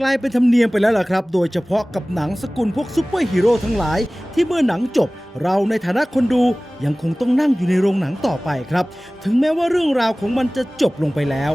กลายเป็นธรรมเนียมไปแล้วล่ะครับ โดยเฉพาะกับหนังสกุลพวกซูเปอร์ฮีโร่ทั้งหลาย ที่เมื่อหนังจบ เราในฐานะคนดูยังคงต้องนั่งอยู่ในโรงหนังต่อไปครับ ถึงแม้ว่าเรื่องราวของมันจะจบลงไปแล้ว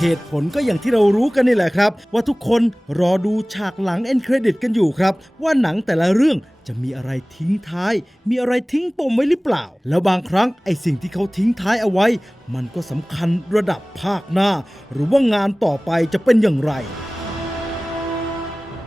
เหตุผลก็อย่างที่เรารู้กันนี่แหละครับ ว่าทุกคนรอดูฉากหลังเอ็นเครดิตกันอยู่ครับ ว่าหนังแต่ละเรื่องจะมีอะไรทิ้งท้าย มีอะไรทิ้งปมไว้หรือเปล่า แล้วบางครั้งไอสิ่งที่เขาทิ้งท้ายเอาไว้ มันก็สำคัญระดับภาคหน้า หรือว่างานต่อไปจะเป็นอย่างไร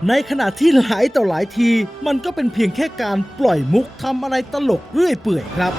ในขณะที่หลายต่อหลายที มันก็เป็นเพียงแค่การปล่อยมุกทำอะไรตลกเรื่อยเปื่อยครับ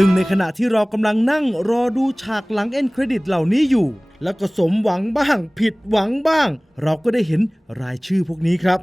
ซึ่งในขณะที่เรากำลังนั่งรอดูฉากหลังเอ็นเครดิตเหล่านี้อยู่ แล้วก็สมหวังบ้าง ผิดหวังบ้าง เราก็ได้เห็นรายชื่อพวกนี้ครับ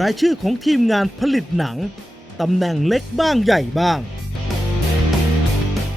รายชื่อของทีมงานผลิตหนังตำแหน่งเล็กบ้างใหญ่บ้าง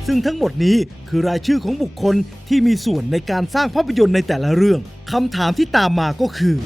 ซึ่งทั้งหมดนี้คือรายชื่อของบุคคลที่มีส่วนในการสร้างภาพยนตร์ในแต่ละเรื่องคำถามที่ตามมาก็คือ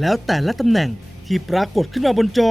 แล้วแต่ละตำแหน่งที่ปรากฏขึ้นมาบนจอ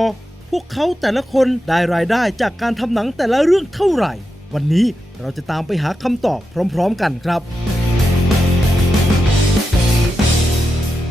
พวกเขาแต่ละคนได้รายได้จากการทำหนังแต่ละเรื่องเท่าไหร่ วันนี้เราจะตามไปหาคำตอบพร้อม ๆ กันครับ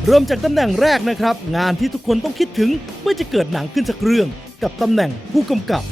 เริ่มจากตำแหน่งแรกนะครับ งานที่ทุกคนต้องคิดถึงเมื่อจะเกิดหนังขึ้นสักเรื่องกับตำแหน่งผู้กำกับ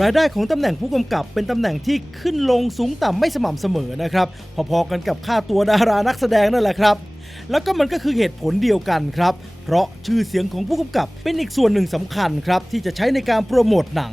รายได้ของตำแหน่งผู้กำกับเป็นตำแหน่งที่ขึ้นลงสูงต่ำไม่สม่ำเสมอนะครับ พอๆกันกับค่าตัวดารานักแสดงนั่นแหละครับ แล้วก็มันก็คือเหตุผลเดียวกันครับ เพราะชื่อเสียงของผู้กำกับเป็นอีกส่วนหนึ่งสำคัญครับ ที่จะใช้ในการโปรโมทหนัง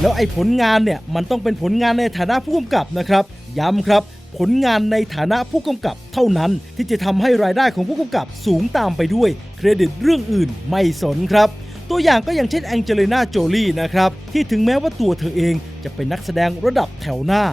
แล้วไอ้ผลงานเนี่ยมันต้องเป็นผลงานในฐานะผู้กำกับนะครับ ย้ำครับผลงานในฐานะผู้กำกับเท่านั้นที่จะทำให้รายได้ของผู้กำกับสูงตามไปด้วย เครดิตเรื่องอื่นไม่สนครับ ตัวอย่างก็อย่างเช่นแองเจลิน่าโจลี่นะครับ ที่ถึงแม้ว่าตัวเธอเองจะเป็นนักแสดงระดับแถวหน้า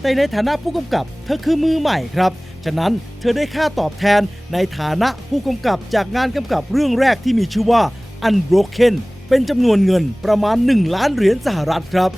แต่ในฐานะผู้กำกับ เธอคือมือใหม่ครับ ฉะนั้นเธอได้ค่าตอบแทนในฐานะผู้กำกับจากงานกำกับเรื่องแรกที่มีชื่อว่า Unbroken เป็นจำนวนเงินประมาณ 1 ล้านเหรียญสหรัฐครับ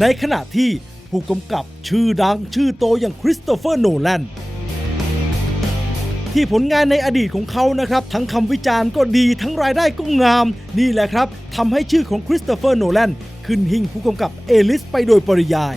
ในขณะที่ผู้กำกับชื่อดังชื่อโตอย่างคริสโตเฟอร์โนแลน ที่ผลงานในอดีตของเขานะครับ ทั้งคำวิจารณ์ก็ดีทั้งรายได้ก็งาม นี่แหละครับทำให้ชื่อของคริสโตเฟอร์โนแลนขึ้นหิ่งผู้กำกับเอลิสไปโดยปริยาย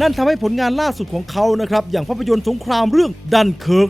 นั่นทำให้ผลงานล่าสุดของเขานะครับอย่างภาพยนตร์สงครามเรื่องดันเคิร์ก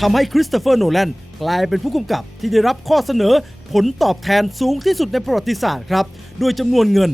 ทำให้คริสโตเฟอร์โนแลนกลายเป็นผู้กำกับที่ได้รับข้อเสนอผลตอบแทนสูงที่สุดในประวัติศาสตร์ครับ โดยจำนวนเงิน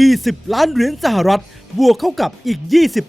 20 ล้านเหรียญสหรัฐ บวกเข้ากับอีก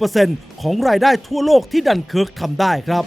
20%ของรายได้ทั่วโลกที่ดันเคิร์กทำได้ครับ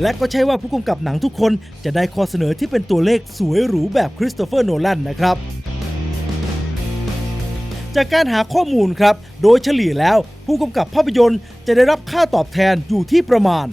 และก็ใช่ว่าผู้กำกับหนังทุกคนจะได้ข้อเสนอที่เป็นตัวเลขสวยหรูแบบคริสโตเฟอร์โนแลนนะครับ จากการหาข้อมูลครับ โดยเฉลี่ยแล้วผู้กำกับภาพยนตร์จะได้รับค่าตอบแทนอยู่ที่ประมาณ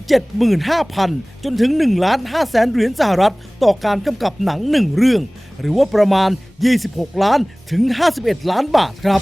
75,000 จนถึง1ล้าน5แสนเหรียญสหรัฐ ต่อการกำกับหนัง 1 เรื่อง หรือว่าประมาณ 26 ล้านถึง 51 ล้านบาทครับ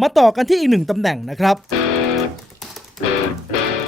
มาต่อกันที่อีกหนึ่งตำแหน่งนะครับ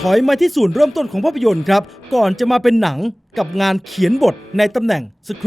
ถอยมาที่ศูนย์เริ่มต้นของภาพยนตร์ครับ ก่อนจะมาเป็นหนังกับงานเขียนบทในตำแหน่งสค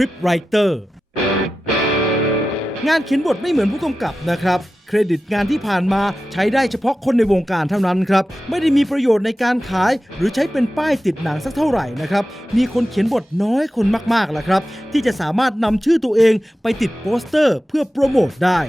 งานเขียนบทไม่เหมือนผู้กำกับนะครับเครดิตงานที่ผ่านมาใช้ได้เฉพาะคนในวงการเท่านั้นครับ ไม่ได้มีประโยชน์ในการขาย หรือใช้เป็นป้ายติดหนังสักเท่าไหร่นะครับ มีคนเขียนบทน้อยคนมากๆแหละครับ ที่จะสามารถนำชื่อตัวเองไปติดโปสเตอร์เพื่อโปรโมทได้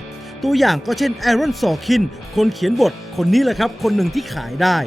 ตัวอย่างก็เช่นแอรอนซอคิน คนเขียนบทคนนี้แหละครับ คนหนึ่งที่ขายได้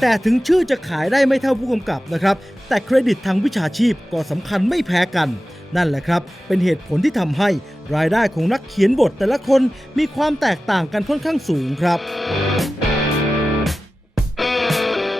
แต่ถึงชื่อจะขายได้ไม่เท่าผู้กำกับนะครับ แต่เครดิตทางวิชาชีพก็สำคัญไม่แพ้กัน นั่นแหละครับ เป็นเหตุผลที่ทำให้รายได้ของนักเขียนบทแต่ละคนมีความแตกต่างกันค่อนข้างสูงครับ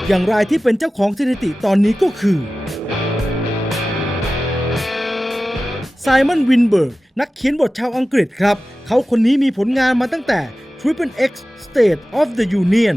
อย่างรายที่เป็นเจ้าของสถิติตอนนี้ก็คือไซมอนวินเบิร์กนักเขียนบทชาวอังกฤษครับ เขาคนนี้มีผลงานมาตั้งแต่ Triple X State of the Union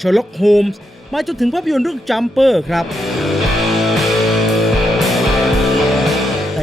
Sherlock Holmes มาจนถึงภาพยนตร์เรื่อง Jumper ครับ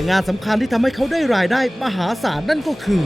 งานสำคัญที่ทำให้เขาได้รายได้มหาศาลนั่นก็คือ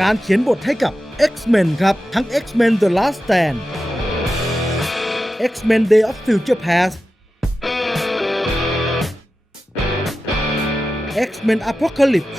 การเขียนบทให้กับ X-Men ครับ ทั้ง X-Men The Last Stand X-Men Day of Future Past X-Men Apocalypse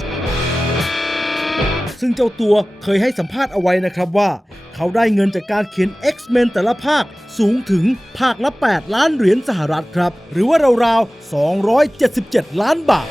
ซึ่งเจ้าตัวเคยให้สัมภาษณ์เอาไว้นะครับว่า เขาได้เงินจากการเขียน X-Men แต่ละภาคสูงถึงภาคละ 8 ล้านเหรียญสหรัฐครับ หรือว่าราวๆ 277 ล้านบาท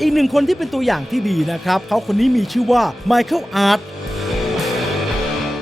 อีกหนึ่งคนที่เป็นตัวอย่างที่ดีนะครับ เขาคนนี้มีชื่อว่าไมเคิลอาร์ต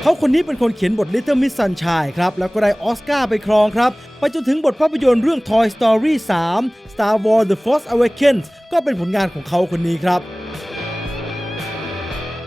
เขาคนนี้เป็นคนเขียนบท Little Miss Sunshine ครับแล้วก็ได้ออสการ์ไปครองครับ ไปจนถึงบทภาพยนตร์เรื่อง Toy Story 3 Star Wars The Force Awakens ก็เป็นผลงานของเขาคนนี้ครับ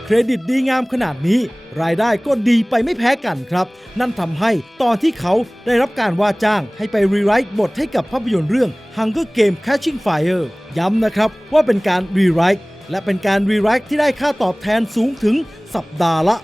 เครดิตดีงามขนาดนี้ รายได้ก็ดีไปไม่แพ้กันครับ นั่นทำให้ตอนที่เขาได้รับการว่าจ้างให้ไปรีไรต์บทให้กับภาพยนตร์เรื่อง Hunger Game Catching Fire ย้ำนะครับว่าเป็นการรีไรต์ และเป็นการรีไรต์ที่ได้ค่าตอบแทนสูงถึงสัปดาห์ละ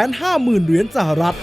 350,000 เหรียญสหรัฐ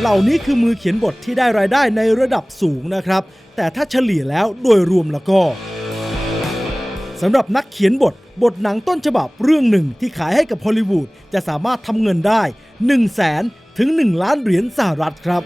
เหล่านี้คือมือเขียนบทที่ได้รายได้ในระดับสูงนะครับ แต่ถ้าเฉลี่ยแล้วโดยรวมแล้วก็สำหรับนักเขียนบท บทหนังต้นฉบับเรื่องหนึ่งที่ขายให้กับฮอลลีวูดจะสามารถทำเงินได้ 1 0 0 0 0แสนถึง 1 ล้านเหรียญสหรัฐครับ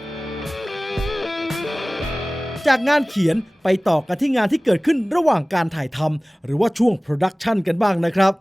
จากงานเขียนไปต่อกันที่งานที่เกิดขึ้นระหว่างการถ่ายทำหรือว่าช่วงโปรดักชันกันบ้างนะครับ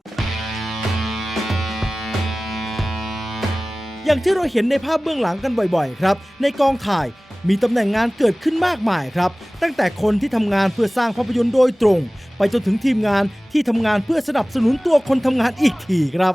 อย่างที่เราเห็นในภาพเบื้องหลังกันบ่อยๆ ครับ ในกองถ่ายมีตำแหน่งงานเกิดขึ้นมากมายครับ ตั้งแต่คนที่ทำงานเพื่อสร้างภาพยนตร์โดยตรง ไปจนถึงทีมงานที่ทำงานเพื่อสนับสนุนตัวคนทำงานอีกทีครับ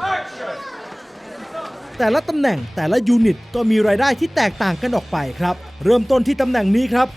แต่ละตำแหน่งแต่ละยูนิตก็มีรายได้ที่แตกต่างกันออกไปครับ เริ่มต้นที่ตำแหน่งนี้ครับ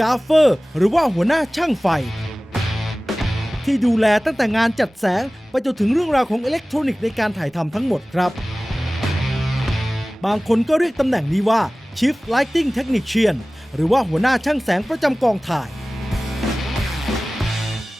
กาเฟอร์ หรือว่าหัวหน้าช่างไฟ ที่ดูแลตั้งแต่งานจัดแสง ไปจนถึงเรื่องราวของอิเล็กทรอนิกส์ในการถ่ายทำทั้งหมดครับ บางคนก็เรียกตำแหน่งนี้ว่า Chief Lighting Technician หรือว่าหัวหน้าช่างแสงประจำกองถ่าย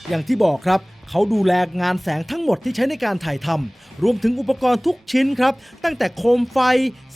อย่างที่บอกครับ เขาดูแลงานแสงทั้งหมดที่ใช้ในการถ่ายทำรวมถึงอุปกรณ์ทุกชิ้นครับ ตั้งแต่โคมไฟ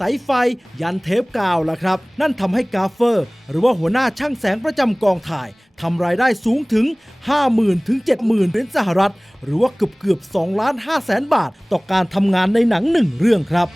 สายไฟ ยันเทปกาวละครับ นั่นทำให้กราเฟอร์ หรือว่าหัวหน้าช่างแสงประจำกองถ่ายทำรายได้สูงถึง 50,000 ถึง 70,000เหรียญสหรัฐ หรือว่าเกือบเกือบ2ล้าน5แสนบาท ต่อการทำงานในหนังหนึ่งเรื่องครับ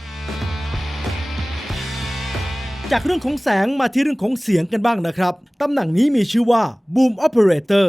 จากเรื่องของแสงมาที่เรื่องของเสียงกันบ้างนะครับ ตำแหน่งนี้มีชื่อว่า Boom Operator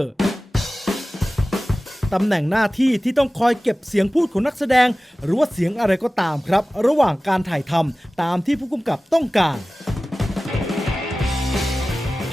ตำแหน่งหน้าที่ที่ต้องคอยเก็บเสียงพูดของนักแสดง หรือว่าเสียงอะไรก็ตามครับ ระหว่างการถ่ายทำตามที่ผู้กำกับต้องการ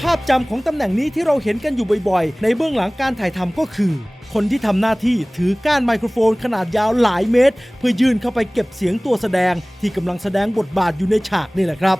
ภาพจำของตำแหน่งนี้ที่เราเห็นกันอยู่บ่อยๆ ในเบื้องหลังการถ่ายทำก็คือ คนที่ทำหน้าที่ถือก้านไมโครโฟนขนาดยาวหลายเมตร เพื่อยื่นเข้าไปเก็บเสียงตัวแสดง ที่กำลังแสดงบทบาทอยู่ในฉากนี่แหละครับ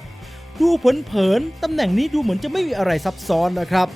ดูเผินๆตำแหน่งนี้ดูเหมือนจะไม่มีอะไรซับซ้อนนะครับ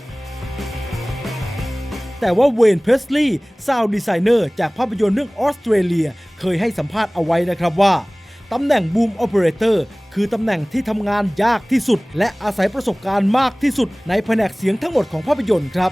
แต่ว่าเวนเพสลีย์ซาวด์ดีไซเนอร์จากภาพยนตร์เรื่องออสเตรเลีย เคยให้สัมภาษณ์เอาไว้นะครับว่าตำแหน่งบูมโอเปอเรเตอร์คือตำแหน่งที่ทำงานยากที่สุด และอาศัยประสบการณ์มากที่สุดในแผนกเสียงทั้งหมดของภาพยนตร์ครับ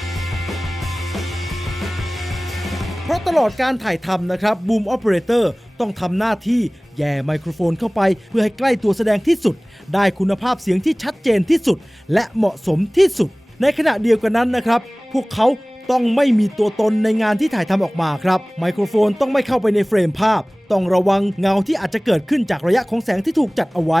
เพราะตลอดการถ่ายทำนะครับบูม o อ e r a t o r ต้องทำหน้าที่แย่ไมโครโฟนเข้าไป เพื่อให้ใกล้ตัวแสดงที่สุด ได้คุณภาพเสียงที่ชัดเจนที่สุด และเหมาะสมที่สุด ในขณะเดียวกันนั้นนะครับ พวกเขาต้องไม่มีตัวตนในงานที่ถ่ายทำออกมาครับ ไมโครโฟนต้องไม่เข้าไปในเฟรมภาพ ต้องระวังเงาที่อาจจะเกิดขึ้นจากระยะของแสงที่ถูกจัดเอาไว้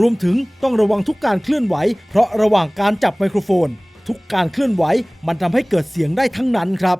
รวมถึงต้องระวังทุกการเคลื่อนไหว เพราะระหว่างการจับไมโครโฟน ทุกการเคลื่อนไหวมันทำให้เกิดเสียงได้ทั้งนั้นครับ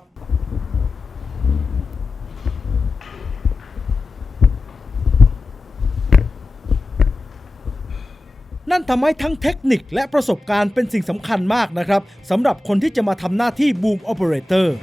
นั่นทำให้ทั้งเทคนิคและประสบการณ์เป็นสิ่งสำคัญมากนะครับสำหรับคนที่จะมาทำหน้าที่บูมโอเปอเรเตอร์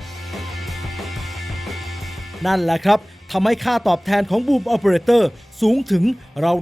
นั่นแหละครับทำให้ค่าตอบแทนของบูมโอเปอเรเตอร์สูงถึง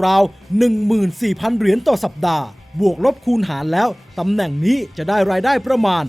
ราวๆ 14,000 เหรียญต่อสัปดาห์บวกลบคูณหารแล้วตำแหน่งนี้จะได้รายได้ประมาณ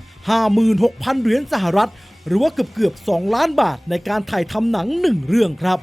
56,000 เหรียญสหรัฐ หรือว่าเกือบเกือบ 2 ล้านบาทในการถ่ายทำหนังหนึ่งเรื่องครับ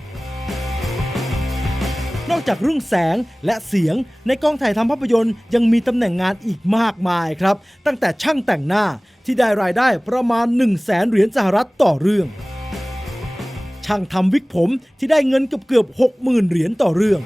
นอกจากเรื่องแสงและเสียง ในกองถ่ายทำภาพยนตร์ยังมีตำแหน่งงานอีกมากมายครับ ตั้งแต่ช่างแต่งหน้าที่ได้รายได้ประมาณ 1 0 0 0 0แสนเหรียญสหรัฐต่อเรื่อง ช่างทำวิกผมที่ได้เงินเกือบเกือบ60,000 เหรียญต่อเรื่อง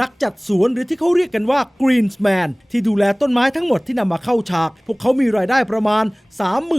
นักจัดสวนหรือที่เขาเรียกกันว่า Greensman ที่ดูแลต้นไม้ทั้งหมดที่นำมาเข้าฉาก พวกเขามีรายได้ประมาณ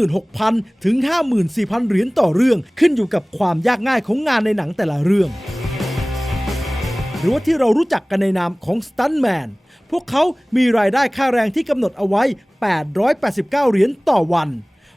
36,000 ถึง 54,000 เหรียญต่อเรื่อง ขึ้นอยู่กับความยากง่ายของงานในหนังแต่ละเรื่อง หรือว่าที่เรารู้จักกันในนามของ Stuntman พวกเขามีรายได้ค่าแรงที่กำหนดเอาไว้ 889 เหรียญต่อวัน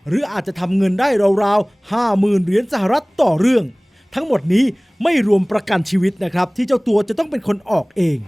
หรืออาจจะทำเงินได้ราวๆ 50,000 เหรียญสหรัฐต่อเรื่อง ทั้งหมดนี้ไม่รวมประกันชีวิตนะครับ ที่เจ้าตัวจะต้องเป็นคนออกเอง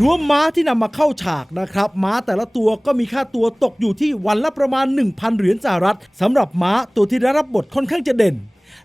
รวมม้าที่นำมาเข้าฉากนะครับ ม้าแต่ละตัวก็มีค่าตัวตกอยู่ที่วันละประมาณ 1,000 เหรียญสหรัฐสำหรับม้าตัวที่ได้รับบทค่อนข้างจะเด่น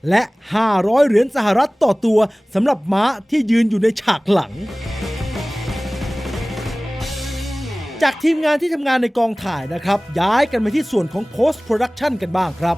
และ 500 เหรียญสหรัฐต่อตัวสำหรับม้าที่ยืนอยู่ในฉากหลัง จากทีมงานที่ทำงานในกองถ่ายนะครับ ย้ายกันมาที่ส่วนของ post production กันบ้างครับ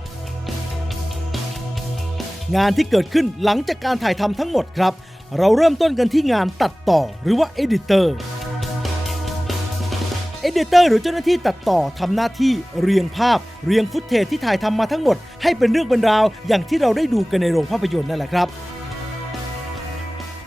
งานที่เกิดขึ้นหลังจากการถ่ายทำทั้งหมดครับ เราเริ่มต้นกันที่งานตัดต่อหรือว่า editor editor หรือเจ้าหน้าที่ตัดต่อทำหน้าที่เรียงภาพ เรียงฟุตเทจที่ถ่ายทำมาทั้งหมด ให้เป็นเรื่องเป็นราว อย่างที่เราได้ดูกันในโรงภาพยนตร์นั่นแหละครับ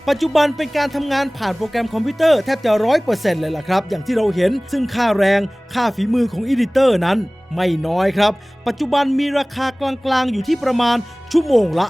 ปัจจุบันเป็นการทำงานผ่านโปรแกรมคอมพิวเตอร์แทบจะร้อยเปอร์เซ็นต์เลยล่ะครับ อย่างที่เราเห็นซึ่งค่าแรง ค่าฝีมือของอีดิเตอร์นั้นไม่น้อยครับ ปัจจุบันมีราคากลางๆ อยู่ที่ประมาณชั่วโมงละ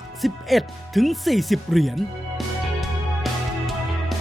11 ถึง 40 เหรียญ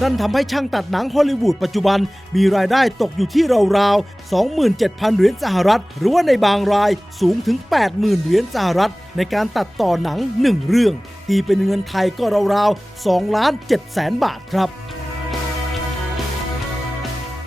นั่นทำให้ช่างตัดหนังฮอลลีวูดปัจจุบัน มีรายได้ตกอยู่ที่ราวๆ 27,000 เหรียญสหรัฐ หรือว่าในบางรายสูงถึง 80,000 เหรียญสหรัฐ ในการตัดต่อหนัง 1 เรื่องตีเป็นเงินไทยก็ราวๆ2ล้าน7แสนบาทครับ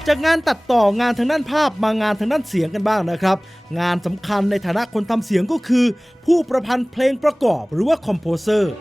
จากงานตัดต่องานทางด้านภาพมางานทางด้านเสียงกันบ้างนะครับ งานสำคัญในฐานะคนทำเสียงก็คือ ผู้ประพันธ์เพลงประกอบหรือว่าคอมโพเซอร์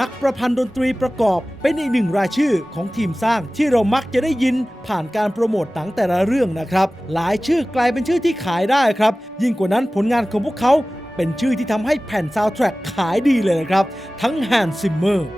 นักประพันธ์ดนตรีประกอบเป็นอีกหนึ่งรายชื่อของทีมสร้างที่เรามักจะได้ยินผ่านการโปรโมทหนังแต่ละเรื่องนะครับ หลายชื่อกลายเป็นชื่อที่ขายได้ครับ ยิ่งกว่านั้นผลงานของพวกเขาเป็นชื่อที่ทำให้แผ่นซาวด์แทร็กขายดีเลยนะครับ ทั้งแฮนซิมเมอร์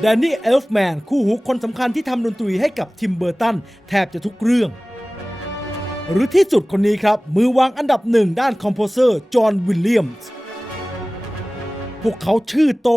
แดนนี่เอลฟ์แมนคู่หูคนสำคัญที่ทำดนตรีให้กับทิมเบอร์ตันแทบจะทุกเรื่อง หรือที่สุดคนนี้ครับ มือวางอันดับหนึ่งด้านคอมโพเซอร์จอห์นวิลเลียมส์ พวกเขาชื่อโต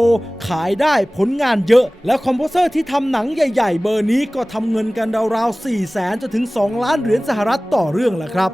ขายได้ผลงานเยอะ แล้วคอมโพเซอร์ที่ทำหนังใหญ่ๆ เบอร์นี้ก็ทำเงินกันราวๆ4แสนจนถึง 2 ล้านเหรียญสหรัฐต่อเรื่องแหละครับ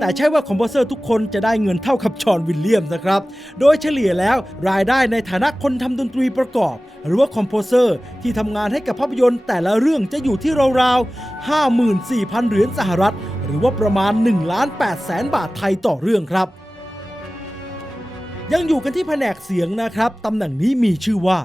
แต่ใช่ว่าคอมโพเซอร์ทุกคนจะได้เงินเท่ากับจอนวิลเลียมส์นะครับ โดยเฉลี่ยแล้วรายได้ในฐานะคนทำดนตรีประกอบ หรือว่าคอมโพเซอร์ที่ทำงานให้กับภาพยนตร์แต่ละเรื่องจะอยู่ที่ราวๆ54,000 เหรียญสหรัฐ หรือว่าประมาณ1ล้าน8แสนบาทไทยต่อเรื่องครับ ยังอยู่กันที่แผนกเสียงนะครับ ตำแหน่งนี้มีชื่อว่า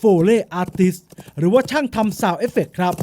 f o l e Artist หรือว่าช่างทำ Sound Effect ครับ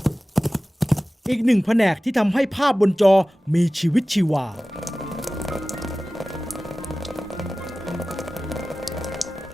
อีกหนึ่งแผนกที่ทำให้ภาพบนจอมีชีวิตชีวา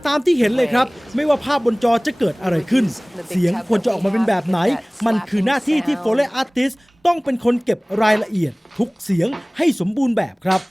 ตามที่เห็นเลยครับ ไม่ว่าภาพบนจอจะเกิดอะไรขึ้น เสียงควรจะออกมาเป็นแบบไหน มันคือหน้าที่ที่ f o l e Artist ต้องเป็นคนเก็บรายละเอียด ทุกเสียงให้สมบูรณ์แบบครับ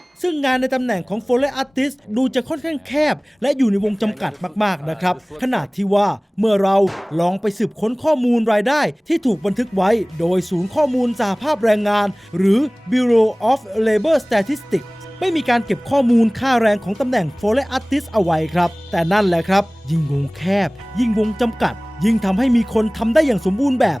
ซึ่งงานในตำแหน่งของ f o l e Artist ดูจะค่อนข้างแคบ และอยู่ในวงจำกัดมากๆนะครับ ขนาดที่ว่าเมื่อเราลองไปสืบค้นข้อมูลรายได้ ที่ถูกบันทึกไว้โดยศูนย์ข้อมูลสหภาพแรงงาน หรือ Bureau of Labor Statistics ไม่มีการเก็บข้อมูลค่าแรงของตำแหน่ง f o l e Artist เอาไว้ครับ แต่นั่นแหละครับ ยิ่งวงแคบ ยิ่งวงจำกัด ยิ่งทำให้มีคนทำได้อย่างสมบูรณ์แบบ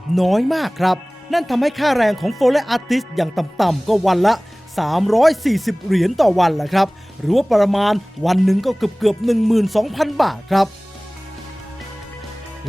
น้อยมากครับ นั่นทำให้ค่าแรงของ f o l e Artist อย่างต่ำๆก็วันละ 340 เหรียญต่อวันแหละครับ หรือว่าประมาณวันหนึ่งก็เกือบเกือบ12,000 บาทครับ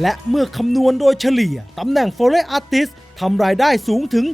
และเมื่อคำนวณโดยเฉลี่ยตำแหน่ง f o r e Artist ทำรายได้สูงถึง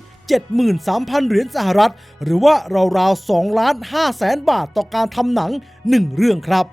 73,000 เหรียญสหรัฐ หรือว่าราวๆ2ล้าน5แสนบาทต่อการทำหนัง 1 เรื่องครับ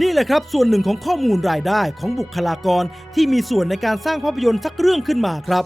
นี่แหละครับ ส่วนหนึ่งของข้อมูลรายได้ของบุคลากรที่มีส่วนในการสร้างภาพยนตร์สักเรื่องขึ้นมาครับ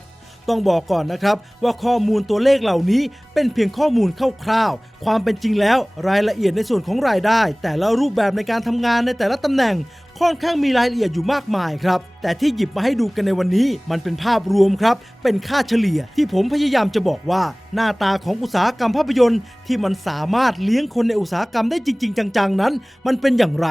ต้องบอกก่อนนะครับ ว่าข้อมูลตัวเลขเหล่านี้เป็นเพียงข้อมูลคร่าวๆ ความเป็นจริงแล้วรายละเอียดในส่วนของรายได้ แต่ละรูปแบบในการทำงานในแต่ละตำแหน่งค่อนข้างมีรายละเอียดอยู่มากมายครับ แต่ที่หยิบมาให้ดูกันในวันนี้ มันเป็นภาพรวมครับ เป็นค่าเฉลี่ยที่ผมพยายามจะบอกว่า หน้าตาของอุตสาหกรรมภาพยนตร์ ที่มันสามารถเลี้ยงคนในอุตสาหกรรมได้จริง ๆ จัง ๆ นั้น มันเป็นอย่างไร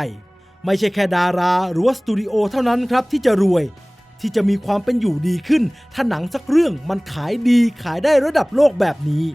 ไม่ใช่แค่ดารา หรือว่าสตูดิโอเท่านั้นครับที่จะรวย ที่จะมีความเป็นอยู่ดีขึ้น ถ้าหนังสักเรื่องมันขายดีขายได้ระดับโลกแบบนี้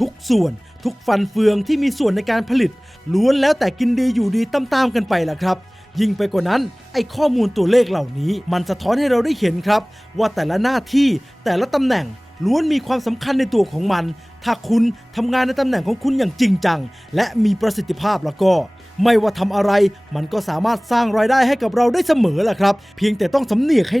ทุกส่วนทุกฟันเฟืองที่มีส่วนในการผลิตล้วนแล้วแต่กินดีอยู่ดีตามๆกันไปล่ะครับ ยิ่งไปกว่านั้น ไอ้ข้อมูลตัวเลขเหล่านี้ มันสะท้อนให้เราได้เห็นครับ ว่าแต่ละหน้าที่แต่ละตำแหน่งล้วนมีความสำคัญในตัวของมัน ถ้าคุณทำงานในตำแหน่งของคุณอย่างจริงจัง และมีประสิทธิภาพแล้วก็ ไม่ว่าทำอะไร มันก็สามารถสร้างรายได้ให้กับเราได้เสมอแหละครับ เพียงแต่ต้องสำเนียกให้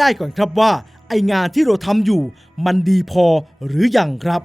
ได้ก่อนครับว่า ไองานที่เราทำอยู่ มันดีพอหรือยังครับ